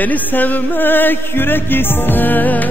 Beni sevmek yürek ister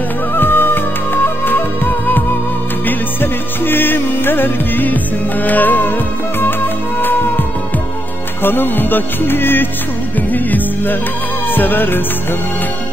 Bilsen içim neler gizler Kanımdaki çılgın hisler Seversem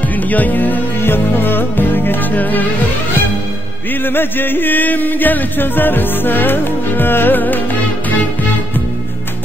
dünyayı yakar geçer. Bilmeceğim gel çözersen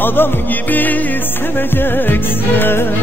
Adam gibi seveceksen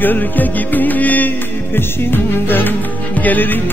Gölge gibi peşinden gelirim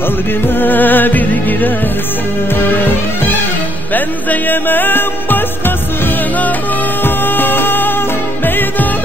Kalbime bir girersen. Benzeyemem başkasına Meydan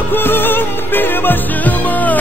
okurum bir başıma.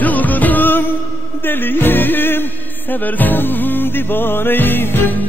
Çılgınım, deliyim, seversem divaneyim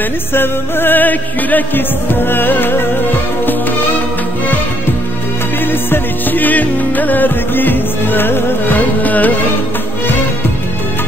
Beni sevmek yürek ister. Bilsen için neler gizler.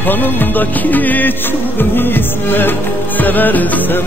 Kanımdaki çılgın hisler Seversem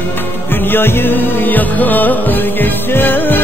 dünyayı yakar geçer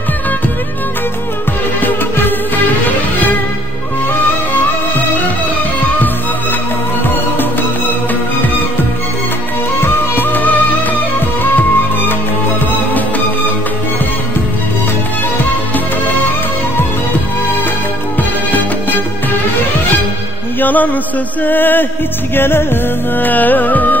Yalan söze hiç gelemem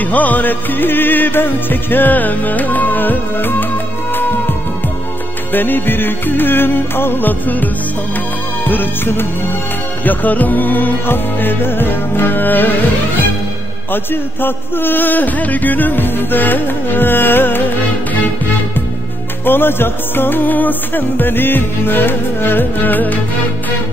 İhaneti ben çekemem. Beni bir gün ağlatırsan Hırçınım yakarım affedemem Acı tatlı her günümde. Olacaksan sen benimle.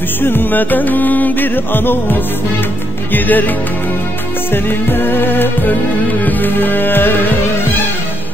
Düşünmeden bir an olsun Giderim seninle ölümüne.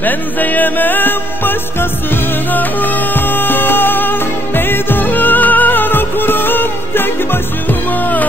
Benzeyemem başkasına. Meydan okurum tek başıma.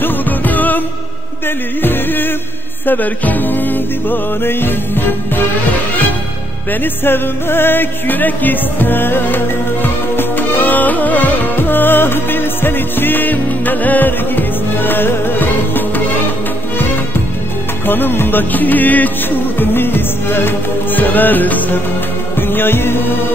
Çılgınım, deliyim, severken divaneyim? Beni sevmek yürek ister. Ah bilsen içim neler gizler Kanımdaki çılgın hisler Seversem dünyayı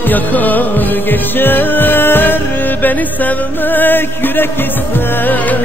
yakar geçer. Beni sevmek yürek ister.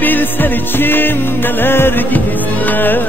Bilsen içim neler gizler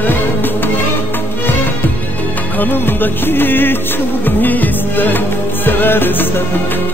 Kanımdaki çılgın hisler Seversen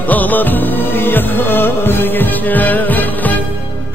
dağları yakar geçer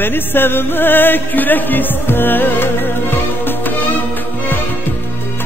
Beni sevmek yürek ister.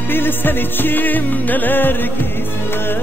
Bilsen içim neler gizler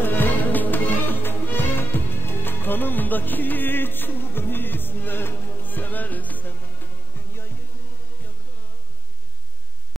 Kanımdaki çılgın hisler Seversen